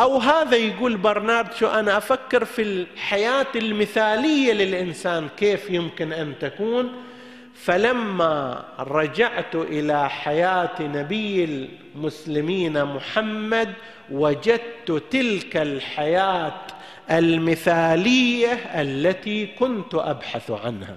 أو هذا يقول برنارد شو أنا أفكر في الحياة المثالية للإنسان كيف يمكن أن تكون. فلما رجعت إلى حياة نبي المسلمين محمد وجدت تلك الحياة المثالية التي كنت أبحث عنها.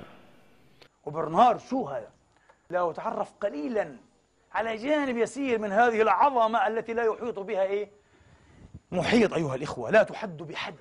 وبرنار شو هذا؟ لو تعرف قليلا على جانب يسير من هذه العظمة التي لا يحيط بها إيه؟ محيط أيها الإخوة لا تحد بحد.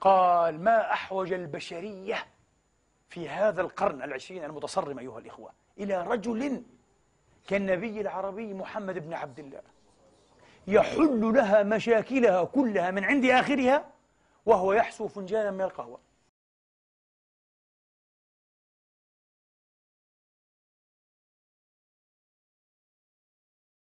قال ما أحوج البشرية في هذا القرن العشرين المتصرم أيها الإخوة إلى رجل كالنبي العربي محمد بن عبد الله. يحل لها مشاكلها كلها من عند آخرها وهو يحسو فنجانا من القهوة.